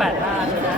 แปดล้านใช่ไหม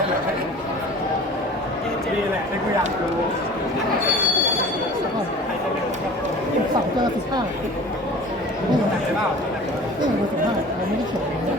ดีแหละที่กูอยากรู้สิบสองเจอสิบห้านี่ไงใช่เปล่านี่ไงเบอสิบห้าเราไม่ได้เขียนนะ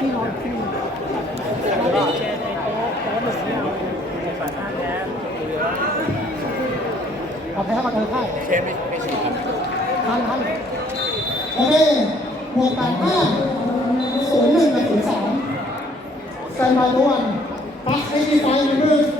ที่ร้อยที่เอาแพ้มาเจอค่ายเชฟไม่ไม่ฉีดครันท่านโอเคบวกแปดห้าศูนย์หนึ่งกับศูนย์สาม stand by one. Pass 85, reverse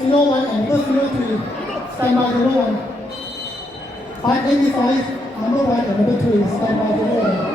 01 and reverse 03. Stand by number 1. Five eighty-five number 1 and number two. Stand by number 1.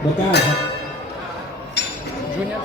เบอร์เก้าครับ Junior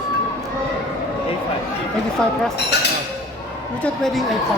A5 85 plus we just waiting A5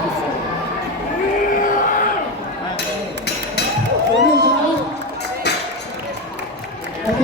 โอเค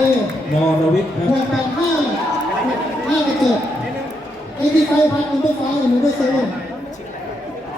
นอรวิทย์คหรับกแปดห้าห้ากับเจ็ดไอ้ที่ไฟพัดมันก็ฟ้ามันก็เซเว่น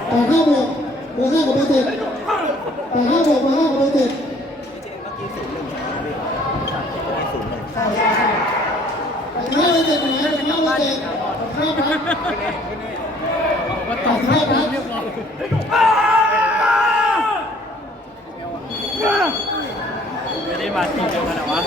แปดห้าบวกเบอร์ห้ากับเบอร์เจ็ดแปดห้าบวกเบอร์ห้ากับเบอร์เจ็ดใช่ใช่ใช่แปดห้าเบอร์เจ็ดไหนแปดห้าเบอร์เจ็ดแปดห้าพัดแปดห้าพัดเรียบร้อยไม่ได้มาทีมเดียวกันเหรอวะ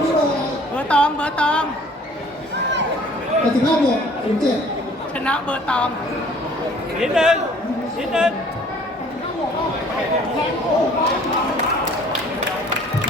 นี่เบอร์อะไร เบอ ร์ตอมเบอร์ตอมแปดสิบห้าบวกศูนย์เจ็ดชนะเบอร์ตอมนิดนึงนิดนึง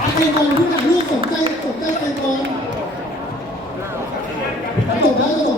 อาเซนบอลทุกอย่างลูกสนใจสนใจเซนบอลจบแล้วจบแล้ว